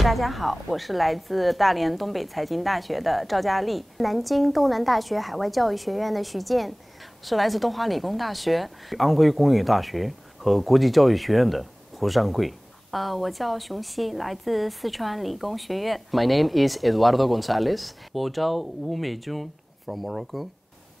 大家好，我是来自大连东北财经大学的赵佳丽，南京东南大学海外教育学院的徐健，是来自东华理工大学、安徽工业大学和国际教育学院的胡善贵。呃，我叫熊希，来自四川理工学院。 My name is Eduardo Gonzalez. 我叫吴美君 from Morocco.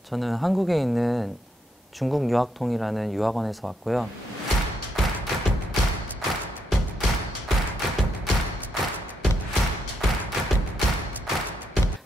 저는 한국에 있는 중국 유학통이라는 유학원에서 왔고요.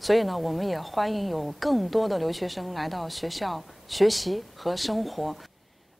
所以呢，我们也欢迎有更多的留学生来到学校学习和生活。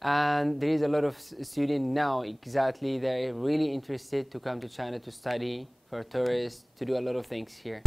And there is a lot of students now, exactly, they're really interested to come to China to study, for tourists, to do a lot of things here.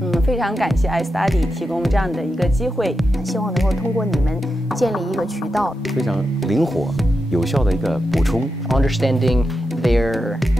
嗯，非常感谢 iStudy 提供这样的一个机会，希望能够通过你们建立一个渠道，非常灵活、有效的一个补充。Understanding their, their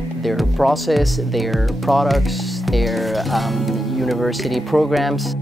process, their products, their um, university programs.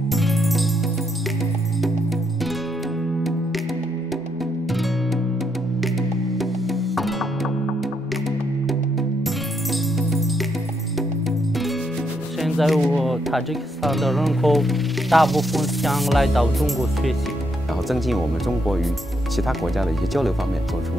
现在我塔吉克斯坦的人口大部分想来到中国学习，然后增进我们中国与其他国家的一些交流方面，做出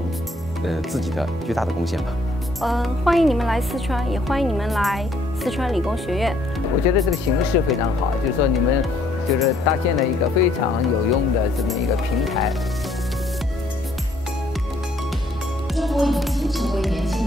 呃自己的巨大的贡献吧。呃，欢迎你们来四川，也欢迎你们来四川理工学院。我觉得这个形式非常好，就是说你们就是搭建了一个非常有用的这么一个平台。中国已经成为年轻。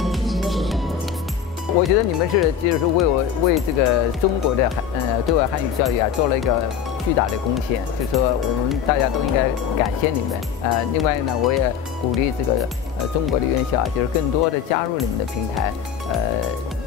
我觉得你们是就是为我为这个中国的汉呃对外汉语教育啊做了一个巨大的贡献，就是说我们大家都应该感谢你们。呃，另外呢，我也鼓励这个呃中国的院校啊，就是更多的加入你们的平台，呃，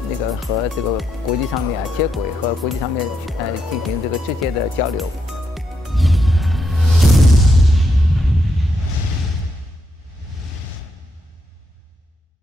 那个和这个国际上面啊接轨，和国际上面呃进行这个直接的交流。